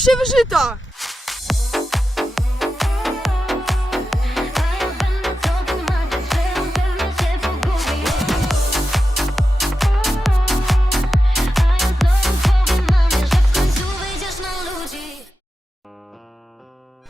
się wyżyta!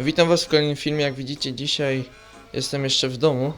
Witam Was w kolejnym filmie. Jak widzicie, dzisiaj jestem jeszcze w domu.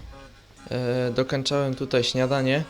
E, tutaj śniadanie.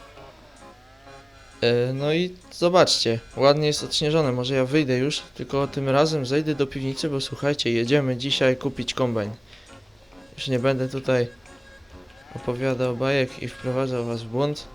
E, no i zobaczcie, ładnie jest odśnieżone. Może ja wyjdę już, tylko tym razem zejdę do piwnicy, bo słuchajcie, jedziemy dzisiaj kupić kombajn. Już nie będę tutaj opowiadał bajek i wprowadzał Was w błąd.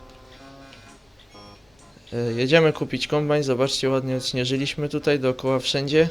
E, jedziemy kupić kombajn. Zobaczcie, ładnie odśnieżyliśmy tutaj dookoła wszędzie.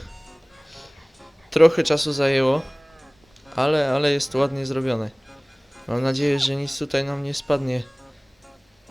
Trochę czasu zajęło ale, ale jest ładnie zrobione. Mam nadzieję, że nic tutaj nam nie spadnie,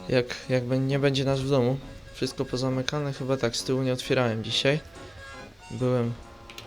jak, jak nie będzie nas w domu. Wszystko pozamykane, chyba tak, z tyłu nie otwierałem dzisiaj. Byłem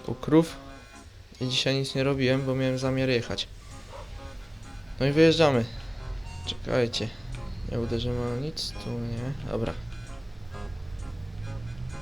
u krów i dzisiaj nic nie robiłem, bo miałem zamiar jechać. No i wyjeżdżamy. Czekajcie, nie uderzymy o nic, tu nie, dobra.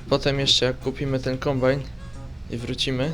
Potem jeszcze jak kupimy ten kombajn i wrócimy,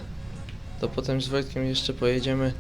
to potem z Wojtkiem jeszcze pojedziemy,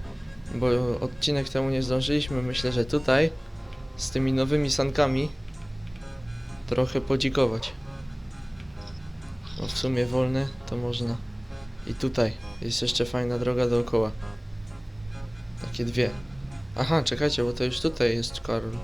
bo odcinek temu nie zdążyliśmy. Myślę, że tutaj z tymi nowymi sankami trochę podzikować. Bo w sumie wolne to można. I tutaj jest jeszcze fajna droga dookoła. Takie dwie. Aha, czekajcie, bo to już tutaj jest Karol.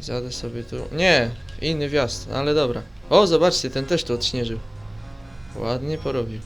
Zjadę sobie tu. Nie, inny wjazd, ale dobra. O, zobaczcie, ten też tu odśnieżył. Ładnie porobił.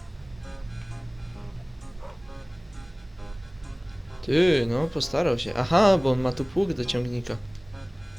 Ty, no postarał się. Aha, bo on ma tu pług do ciągnika.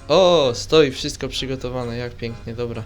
O, stoi wszystko przygotowane, jak pięknie, dobra.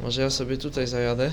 Może ja sobie tutaj zajadę.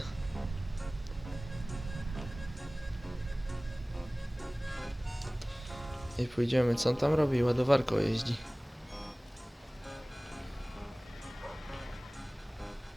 I pójdziemy, co on tam robi? Ładowarką jeździ.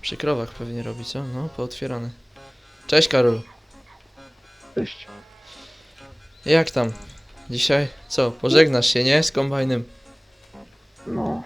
Przy krowach pewnie robi, co? No, pootwierane. Cześć Karol. Cześć. Jak tam? Dzisiaj co? Pożegnasz się, nie? Z kombajnem. No,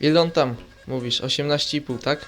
Ile on tam? Mówisz 18,5, tak?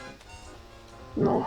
no.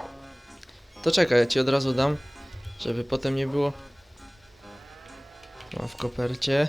To czekaj, ja ci od razu dam, żeby potem nie było. Mam w kopercie.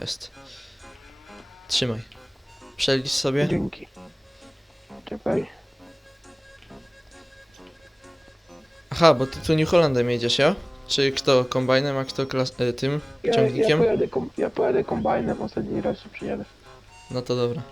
Jest. Trzymaj. Przelicz sobie. Dzięki. Czekaj. Aha, bo ty tu New Hollandem jedziesz, ja? Czy kto kombajnem, a kto klas- y, tym Ja, ja, ciągnikiem? pojadę kom, ja pojadę kombajnem, ostatni raz się przyjadę. No to dobra.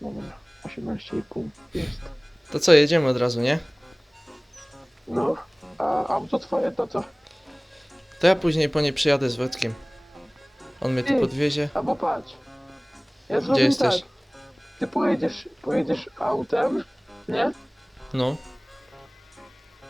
Dobra, 18,5 jest. To co, jedziemy od razu, nie? No, a auto twoje to co? To ja później po nie przyjadę z Wojtkiem. On mnie tu podwiezie. Albo patrz. Ja zrobię jesteś? tak. Ty pojedziesz, pojedziesz autem, nie? No.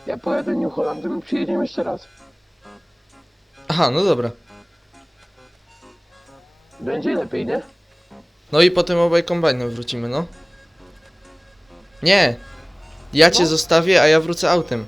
Ja pojadę New Hollandem i przyjedziemy jeszcze raz. Aha, no dobra. Będzie lepiej, nie? No i potem obaj kombajnem wrócimy, no. Nie! Ja cię No. zostawię, a ja wrócę autem.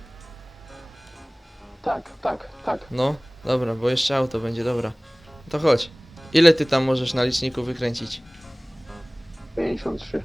Tak, tak, tak. No, dobra, bo jeszcze auto będzie, dobra. To chodź. Ile ty tam możesz na liczniku wykręcić? 53.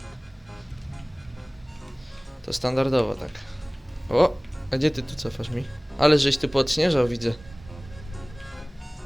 To standardowo, tak. O, a gdzie ty tu cofasz mi? Ale żeś ty podśnieżał, widzę.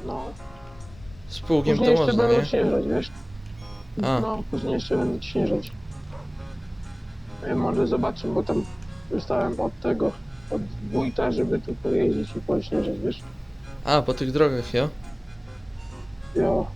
No. Z pługiem Później to jeszcze można, będę nie? wiesz? A. No, później jeszcze będę śnieżać. E, Może zobaczymy, bo tam dostałem od tego, od wójta, żeby tu pojeździć i pośnieżać, wiesz? A, po tych drogach, jo? Jo,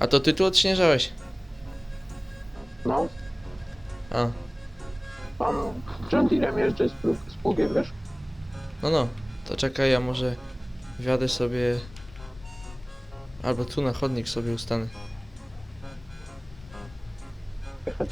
A to ty tu odśnieżałeś? no, A, pan John Deerem jeżdżę z, plug, z plugiem, wiesz? No no. To czekaj, ja może wjadę sobie... Albo tu na chodnik sobie ustanę. Wjechać.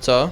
Co?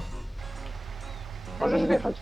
Możesz wjechać.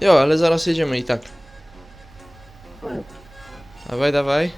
Jo, ale zaraz jedziemy i tak. Dawaj, dawaj.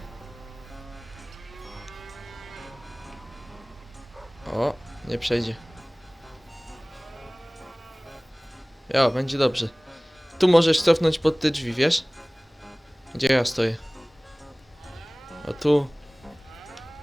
O, nie przejdzie. Jo, będzie dobrze. Tu możesz cofnąć pod te drzwi, wiesz? Gdzie ja stoję? A tu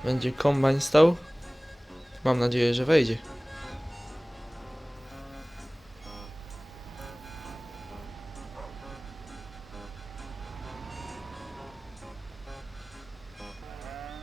będzie kombajn stał. Mam nadzieję, że wejdzie.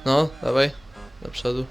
No, dawaj, do przodu.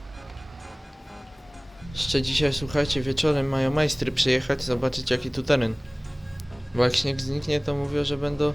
Jeszcze dzisiaj, słuchajcie, wieczorem mają majstry przyjechać, zobaczyć jaki tu teren. Bo jak śnieg zniknie, to mówią, że będą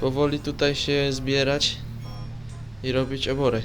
powoli tutaj się zbierać i robić obory.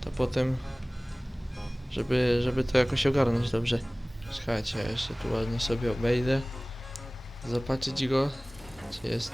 To potem, żeby, żeby to jakoś ogarnąć dobrze. Słuchajcie, ja jeszcze tu ładnie sobie obejdę. Zobaczyć go, czy jest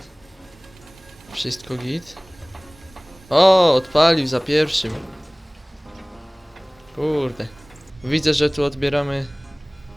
wszystko git. O, odpalił za pierwszym. Kurde. Widzę, że tu odbieramy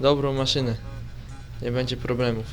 dobrą maszynę. Nie będzie problemów.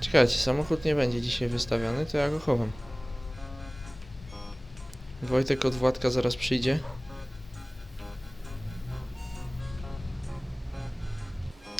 Czekajcie, samochód nie będzie dzisiaj wystawiony, to ja go chowam. Wojtek od Władka zaraz przyjdzie.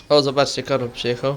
O, zobaczcie, Karol przyjechał.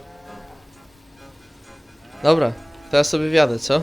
Dobra, teraz sobie wjadę, co?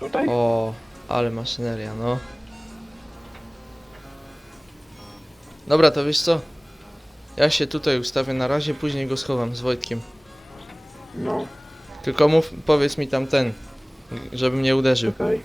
Tutaj? O, ale maszyneria, no. Dobra, to wiesz co? Ja się tutaj ustawię na razie, później go schowam z Wojtkiem. No, Tylko mów, powiedz mi tam ten, żebym nie uderzył. czekaj.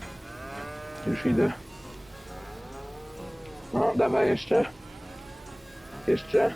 Już idę. No, dawaj jeszcze. Jeszcze.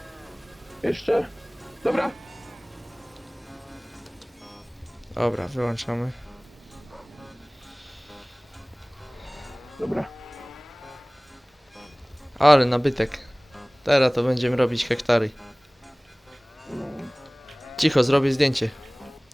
Jeszcze. Dobra. Dobra, wyłączamy. Dobra. Ale nabytek. Teraz to będziemy robić hektary. Cicho, zrobię zdjęcie.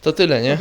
To tyle, nie?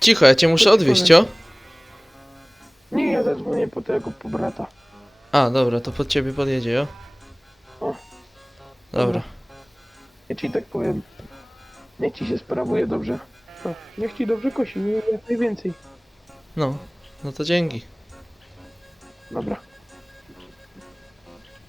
Cicho, ja cię muszę odwieźć, o? Nie, ja zadzwonię po tego, po brata. A, dobra, to pod ciebie podjedzie? O. Dobra. Ja ci tak powiem. Niech ci się sprawuje dobrze. No, niech ci dobrze kosi, nie jak najwięcej. No, no to dzięki. Dobra.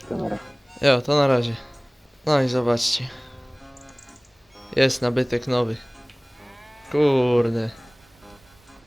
Kamera. Jo, to na razie. No i zobaczcie. Jest nabytek nowy. Kurde.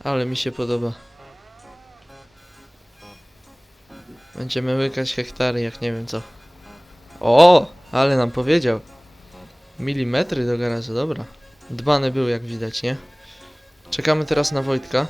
Ale mi się podoba. Będziemy łykać hektary, jak nie wiem co. O, ale nam powiedział. Milimetry do garażu, dobra. Dbany był, jak widać, nie? Czekamy teraz na Wojtka.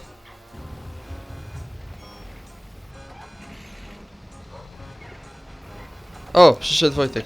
O, przyszedł Wojtek.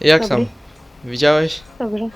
Jak Dobry. tam? Widziałeś? Dobrze.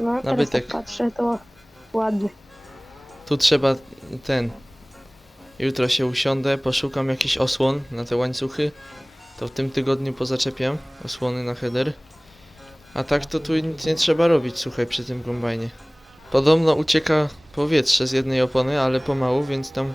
No, teraz Nabytek. patrzę, to ładnie. Tu trzeba ten. Jutro się usiądę, poszukam jakiś osłon na te łańcuchy. To w tym tygodniu pozaczepiam osłony na header. A tak to tu nic nie trzeba robić, słuchaj, przy tym kombajnie. Podobno ucieka powietrze z jednej opony, ale pomału, więc tam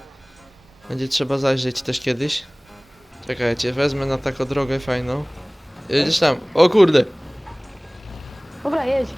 będzie trzeba zajrzeć też kiedyś. Czekajcie, wezmę na taką drogę fajną. Jedziesz tam. O kurde! Dobra, jedź.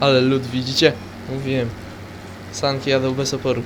Ale lud widzicie? Mówiłem. Sanki jadą bez oporu.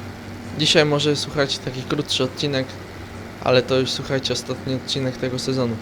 Dzisiaj może słuchajcie taki krótszy odcinek, ale to już słuchajcie ostatni odcinek tego sezonu.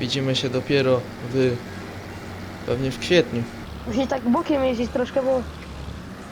Widzimy się dopiero w pewnie w kwietniu. Musisz tak bokiem jeździć troszkę, bo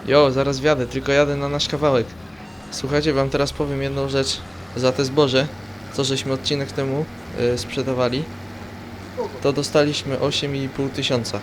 Jo, zaraz wjadę, tylko jadę na nasz kawałek. Słuchajcie, wam teraz powiem jedną rzecz. Za te zboże, co żeśmy odcinek temu y, sprzedawali, to dostaliśmy 8,5 tysiąca.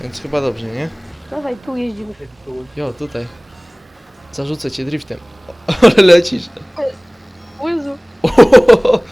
Więc chyba dobrze, nie? dawaj tu jeździmy. Jo, tutaj. Zarzucę cię driftem. Ale lecisz. Łyzu.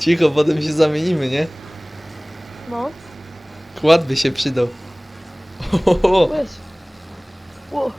Cicho, potem się zamienimy, nie? No, Kład by się przydał. Ło.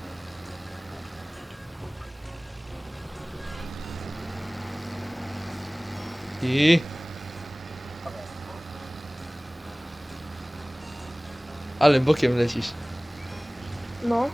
I... Ale bokiem lecisz. No,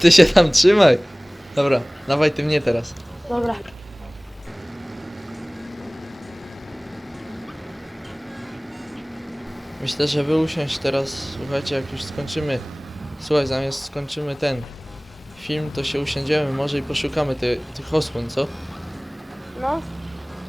Ty się tam trzymaj. Dobra, dawaj ty mnie teraz. dobra. Myślę, że wy usiąść teraz, słuchajcie, jak już skończymy Słuchaj, zamiast skończymy ten film, to się usiądziemy może i poszukamy ty, tych osłon, co? No,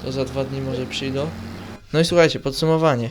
To za dwa dni może przyjdą. No i słuchajcie, podsumowanie.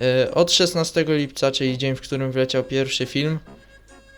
E, Od 16 lipca, czyli dzień, w którym wleciał pierwszy film,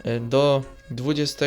e, do 20,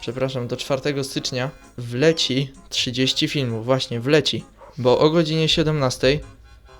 przepraszam, do 4 stycznia wleci 30 filmów. Właśnie, wleci. Bo o godzinie 17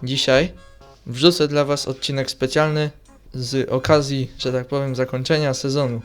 dzisiaj wrzucę dla Was odcinek specjalny z okazji, że tak powiem, zakończenia sezonu.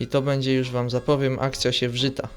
I to będzie już Wam zapowiem, akcja się wrzyta.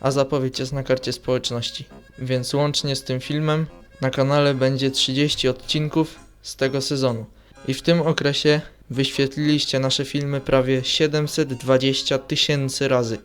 A zapowiedź jest na karcie społeczności. Więc łącznie z tym filmem na kanale będzie 30 odcinków z tego sezonu. I w tym okresie wyświetliliście nasze filmy prawie 720 tysięcy razy.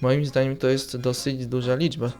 Moim zdaniem to jest dosyć duża liczba.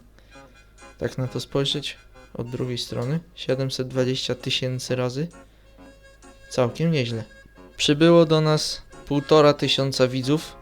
Tak na to spojrzeć od drugiej strony. 720 tysięcy razy. Całkiem nieźle. Przybyło do nas półtora tysiąca widzów.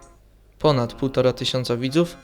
Ponad półtora tysiąca widzów.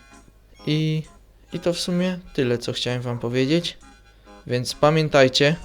I i to w sumie tyle, co chciałem Wam powiedzieć. Więc pamiętajcie,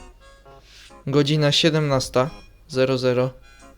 godzina 17.00.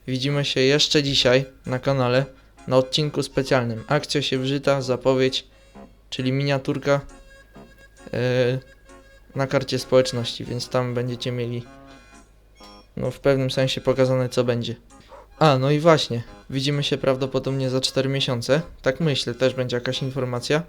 Widzimy się jeszcze dzisiaj na kanale na odcinku specjalnym. Akcja się wrzyta, zapowiedź, czyli miniaturka yy, na karcie społeczności, więc tam będziecie mieli no w pewnym sensie pokazane co będzie. A, no i właśnie, widzimy się prawdopodobnie za 4 miesiące. Tak myślę, też będzie jakaś informacja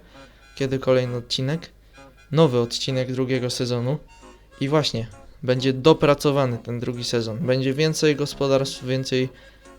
kiedy kolejny odcinek. Nowy odcinek drugiego sezonu. I właśnie, będzie dopracowany ten drugi sezon. Będzie więcej gospodarstw, więcej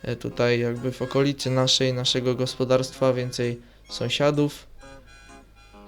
e, tutaj jakby w okolicy naszej, naszego gospodarstwa, więcej sąsiadów,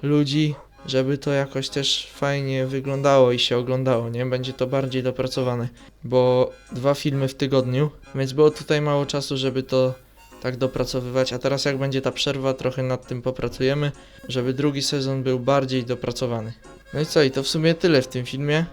ludzi, żeby to jakoś też fajnie wyglądało i się oglądało, nie? Będzie to bardziej dopracowane, bo dwa filmy w tygodniu, więc było tutaj mało czasu, żeby to tak dopracowywać, a teraz jak będzie ta przerwa, trochę nad tym popracujemy, żeby drugi sezon był bardziej dopracowany. No i co, i to w sumie tyle w tym filmie.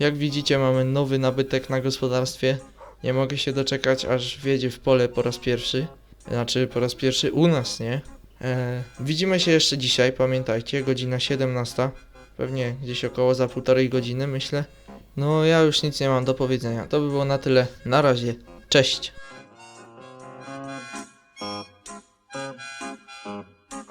Jak widzicie, mamy nowy nabytek na gospodarstwie. Nie mogę się doczekać, aż wjedzie w pole po raz pierwszy. Znaczy, po raz pierwszy u nas, nie? Eee, widzimy się jeszcze dzisiaj, pamiętajcie, godzina 17. Pewnie gdzieś około za półtorej godziny, myślę. No, ja już nic nie mam do powiedzenia. To by było na tyle. Na razie. Cześć.